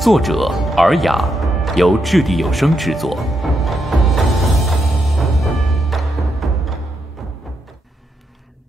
作者尔雅，由掷地有声制作。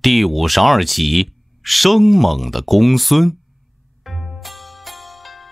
第五十二集：生猛的公孙。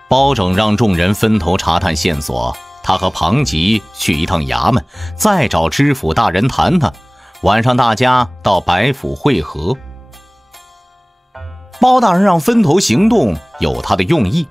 包拯让众人分头查探线索，他和庞吉去一趟衙门，再找知府大人谈谈。晚上大家到白府会合。包大人让分头行动，有他的用意。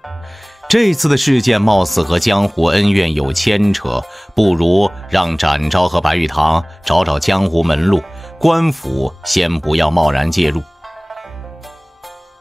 这次的事件貌似和江湖恩怨有牵扯，不如让展昭和白玉堂找找江湖门路，官府先不要贸然介入。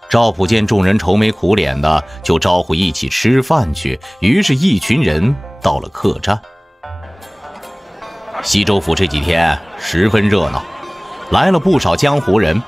赵普见众人愁眉苦脸的，就招呼一起吃饭去。于是，一群人到了客栈。西州府这几天十分热闹，来了不少江湖人。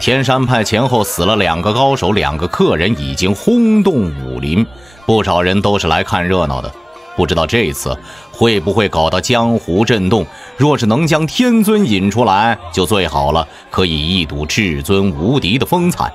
天山派前后死了两个高手，两个客人已经轰动武林，不少人都是来看热闹的。不知道这次会不会搞到江湖震动？若是能将天尊引出来，就最好了，可以一睹至尊无敌的风采。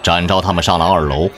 展昭他们上了二楼，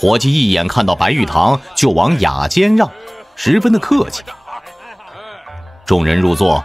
伙计一眼看到白玉堂就往雅间让，十分的客气。众人入座，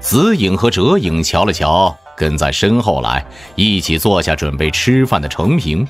紫影和折影瞧了瞧，跟在身后来，一起坐下准备吃饭的程平。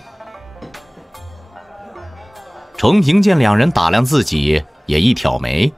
程平见两人打量自己，也一挑眉。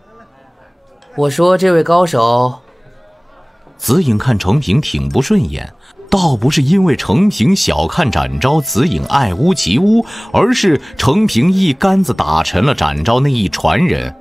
我说：“这位高手。”子影看程平挺不顺眼。倒不是因为程平小看展昭，子颖爱屋及乌，而是程平一竿子打沉了展昭那一船人。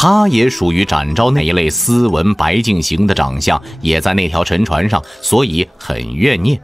他也属于展昭那一类斯文白净型的长相，也在那条沉船上，所以很怨念。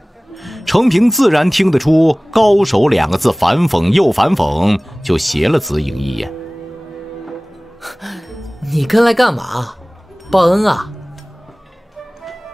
程平自然听得出“高手”两个字反讽又反讽，就斜了子颖一眼：“ 你跟来干嘛？报恩啊？”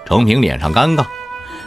程平脸上尴尬。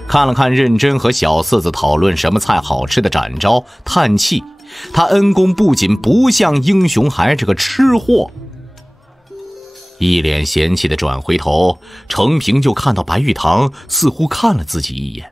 看了看认真和小四子讨论什么菜好吃的展昭，叹气。他恩公不仅不像英雄，还是个吃货。一脸嫌弃的转回头，程平就看到白玉堂似乎看了自己一眼。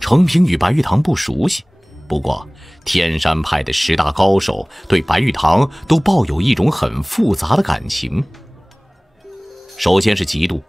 程平与白玉堂不熟悉，不过天山派的十大高手对白玉堂都抱有一种很复杂的感情。首先是嫉妒。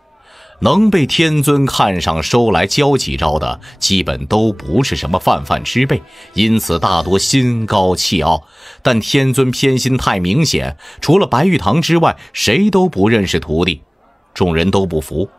能被天尊看上收来教几招的，基本都不是什么泛泛之辈，因此大多心高气傲。但天尊偏心太明显，除了白玉堂之外，谁都不认识徒弟。众人都不服，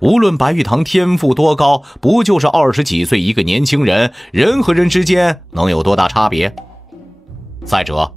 无论白玉堂天赋多高，不就是二十几岁一个年轻人，人和人之间能有多大差别？再者，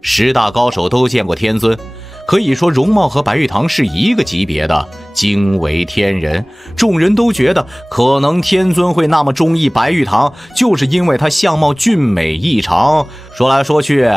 十大高手都见过天尊。可以说，容貌和白玉堂是一个级别的，惊为天人。众人都觉得，可能天尊会那么中意白玉堂，就是因为他相貌俊美异常。说来说去，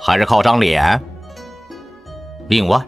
还是靠张脸。另外，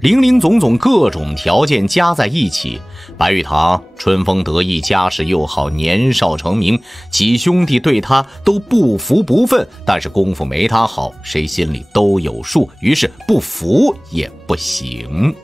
零零总总各种条件加在一起。白玉堂春风得意，家世又好，年少成名，几兄弟对他都不服不忿。但是功夫没他好，谁心里都有数。于是不服也不行。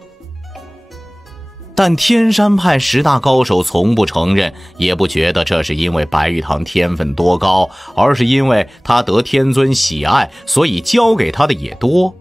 但天山派十大高手从不承认，也不觉得这是因为白玉堂天分多高，而是因为他得天尊喜爱，所以教给他的也多。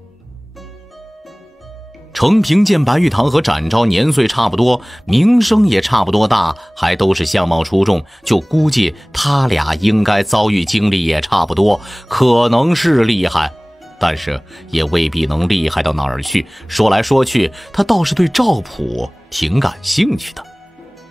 程平见白玉堂和展昭年岁差不多，名声也差不多大，还都是相貌出众，就估计他俩应该遭遇经历也差不多，可能是厉害，但是也未必能厉害到哪儿去。说来说去，他倒是对赵普挺感兴趣的。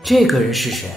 这个人是谁？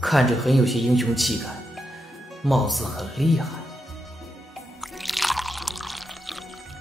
看着很有些英雄气概，貌似很厉害。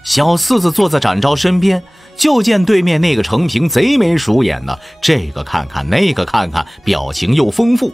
小四子坐在展昭身边。就见对面那个程平贼眉鼠眼的，这个看看那个看看，表情又丰富。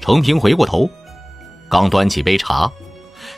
程平回过头，刚端起杯茶，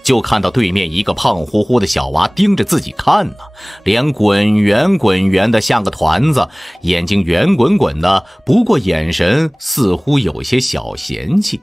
就看到对面一个胖乎乎的小娃盯着自己看呢，脸滚圆滚圆的像个团子，眼睛圆滚滚的，不过眼神似乎有些小嫌弃。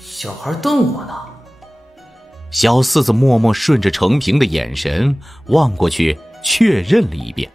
小孩瞪我呢。小四子默默顺着程平的眼神望过去，确认了一遍。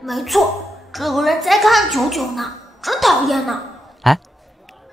没错，这个人在看九九呢，真讨厌呢。哎，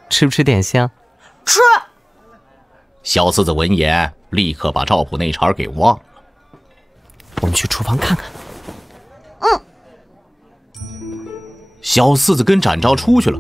吃不吃点心？吃。小四子闻言，立刻把赵普那茬给忘了。我们去厨房看看。嗯。小四子跟展昭出去了，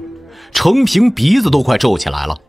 程平鼻子都快皱起来了。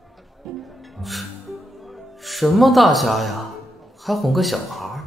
什么大侠呀，还哄个小孩，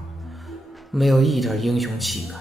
没有一点英雄气概。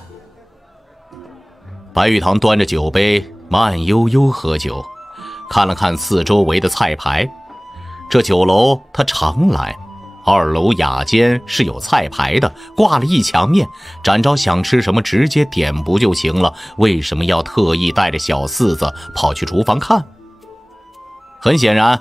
白玉堂端着酒杯，慢悠悠喝酒，看了看四周围的菜牌。这酒楼他常来，二楼雅间是有菜牌的，挂了一墙面。展昭想吃什么，直接点不就行了？为什么要特意带着小四子跑去厨房看？很显然。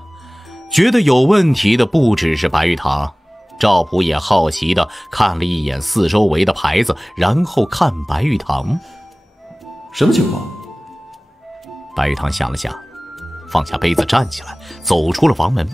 觉得有问题的不只是白玉堂，赵普也好奇的看了一眼四周围的牌子，然后看白玉堂。什么情况？白玉堂想了想，放下杯子，站起来，走出了房门。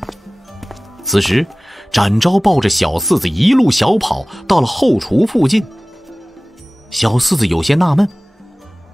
此时，展昭抱着小四子一路小跑到了后厨附近。小四子有些纳闷，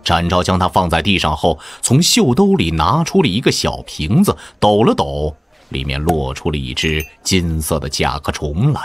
展昭将它放在地上后，从袖兜里拿出了一个小瓶子，抖了抖。里面落出了一只金色的甲壳虫来。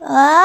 啊！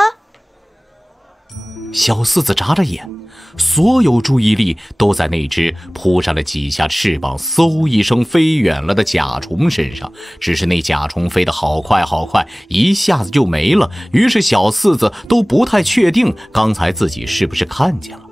小四子眨着眼，所有注意力都在那只扑扇了几下翅膀，嗖一声飞远了的甲虫身上。只是那甲虫飞得好快好快，一下子就没了。于是小四子都不太确定刚才自己是不是看见了。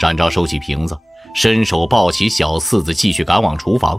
展昭收起瓶子，伸手抱起小四子，继续赶往厨房。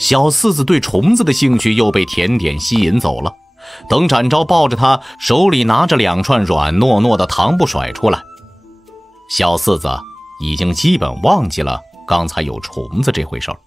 小四子对虫子的兴趣又被甜点吸引走了。等展昭抱着他，手里拿着两串软糯糯的糖布甩出来，小四子已经基本忘记了刚才有虫子这回事儿。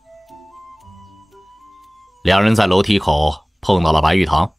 两人在楼梯口碰到了白玉堂，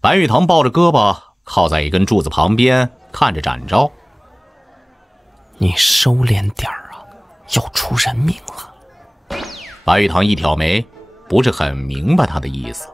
白玉堂抱着胳膊靠在一根柱子旁边，看着展昭：“你收敛点儿啊，要出人命了。”白玉堂一挑眉，不是很明白他的意思。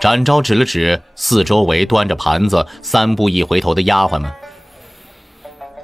展昭指了指四周围端着盘子、三步一回头的丫鬟们：“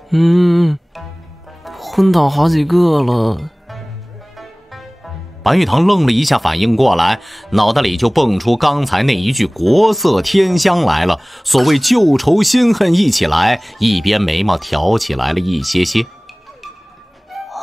嗯，昏倒好几个了。”白玉堂愣了一下，反应过来，脑袋里就蹦出刚才那一句“国色天香”来了。所谓旧仇新恨一起来，一边眉毛挑起来了一些些。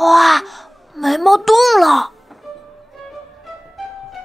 哇，眉毛动了！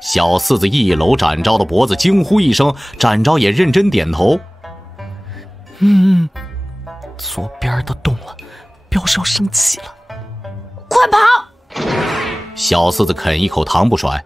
小四子一搂展昭的脖子，惊呼一声，展昭也认真点头。嗯，左边的动了，表示要生气了。快跑！小四子啃一口糖不甩，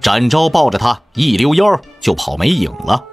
展昭抱着他一溜烟就跑没影了。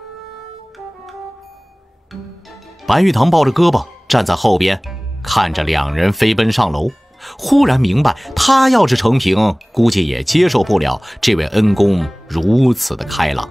白玉堂抱着胳膊站在后边，看着两人飞奔上楼。忽然明白，他要是成平，估计也接受不了这位恩公如此的开朗。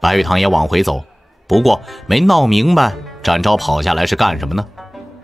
白玉堂也往回走，不过没闹明白展昭跑下来是干什么呢？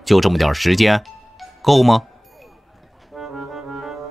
就这么点时间，够吗？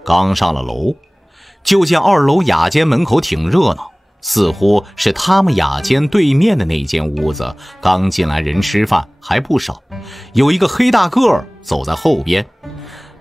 刚上了楼，就见二楼雅间门口挺热闹。似乎是他们雅间对面的那间屋子，刚进来人吃饭还不少。有一个黑大个走在后边，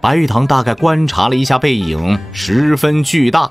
白玉堂大概观察了一下背影，十分巨大。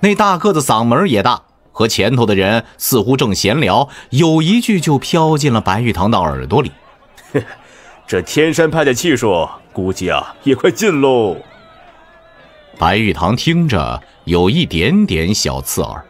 那大个子嗓门也大，和前头的人似乎正闲聊，有一句就飘进了白玉堂的耳朵里：“ 这天山派的气数，估计啊也快尽喽。”白玉堂听着有一点点小刺耳，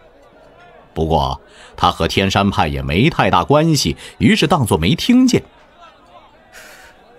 不过他和天山派也没太大关系，于是当作没听见。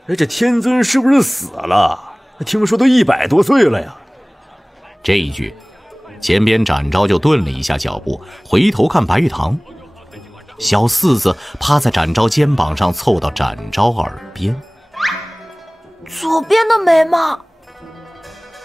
哎，这天尊是不是死了？听说都一百多岁了呀。这一句，前边展昭就顿了一下脚步，回头看白玉堂。小四子趴在展昭肩膀上，凑到展昭耳边：“左边的眉毛。”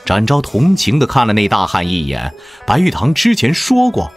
展昭同情地看了那大汉一眼。白玉堂之前说过，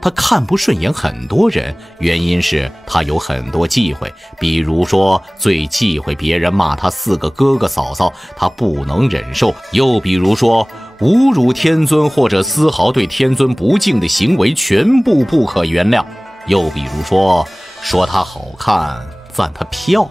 他看不顺眼很多人，原因是他有很多忌讳。比如说，最忌讳别人骂他四个。哥哥嫂嫂，他不能忍受；又比如说，侮辱天尊或者丝毫对天尊不敬的行为，全部不可原谅；又比如说，说他好看，赞他漂亮。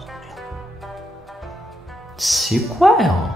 奇怪哦。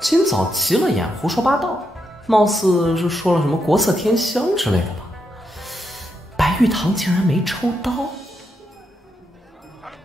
今早急了眼，胡说八道。貌似是说了什么国色天香之类的吧？白玉堂竟然没抽刀。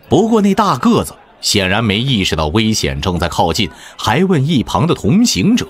不过那大个子显然没意识到危险正在靠近，还问一旁的同行者：“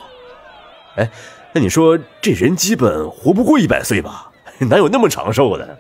哎，那你说这人基本活不过一百岁吧？哪有那么长寿的？”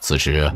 此时，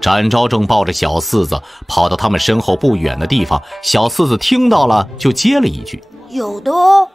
展昭正抱着小四子跑到他们身后不远的地方。小四子听到了，就接了一句：“有的哦。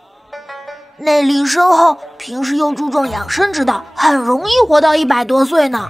内力深厚，平时又注重养生之道，很容易活到一百多岁呢。”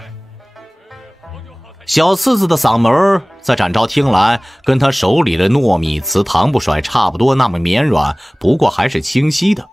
小四子的嗓门在展昭听来，跟他手里的糯米糍糖不甩差不多，那么绵软，不过还是清晰的。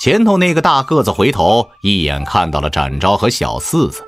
前头那个大个子回头一眼看到了展昭和小四子。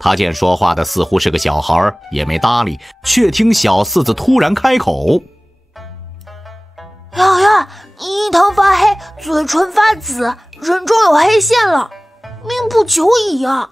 他见说话的似乎是个小孩，也没搭理。却听小四子突然开口：“老爷，你一头发黑，嘴唇发紫，人中有黑线了，命不久矣啊！”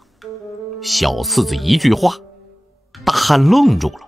小四子一句话，大汉愣住了。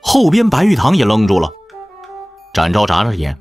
后边白玉堂也愣住了。展昭眨眨眼，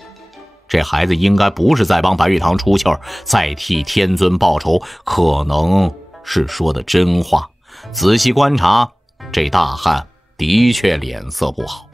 这孩子应该不是在帮白玉堂出气儿，在替天尊报仇，可能。是说的真话。仔细观察，这大汉的确脸色不好。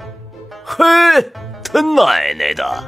嘿，他奶奶的！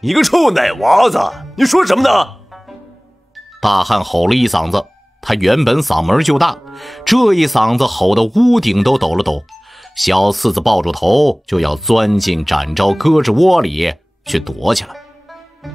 你个臭奶娃子，你说什么呢？大汉吼了一嗓子，他原本嗓门就大，这一嗓子吼得屋顶都抖了抖。小四子抱住头就要钻进展昭胳肢窝里去躲起来，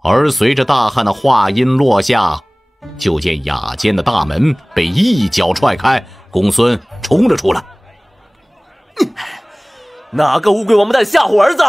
而随着大汉的话音落下。就见雅间的大门被一脚踹开，公孙冲了出来。哪个乌龟王八蛋吓唬儿子？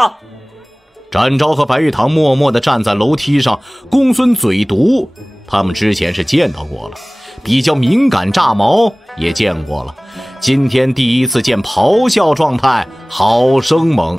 展昭和白玉堂默默地站在楼梯上。公孙嘴毒，他们之前是见到过了，比较敏感炸毛也见过了，今天第一次见咆哮状态，好生猛。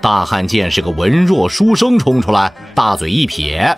大汉见是个文弱书生冲出来，大嘴一撇。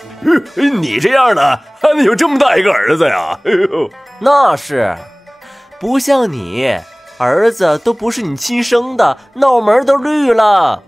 你这样的 还能有这么大一个儿子呀？哎呦，那是，不像你，儿子都不是你亲生的，脑门都绿了。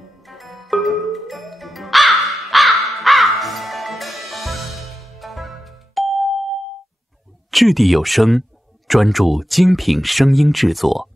掷地有声，专注精品声音制作。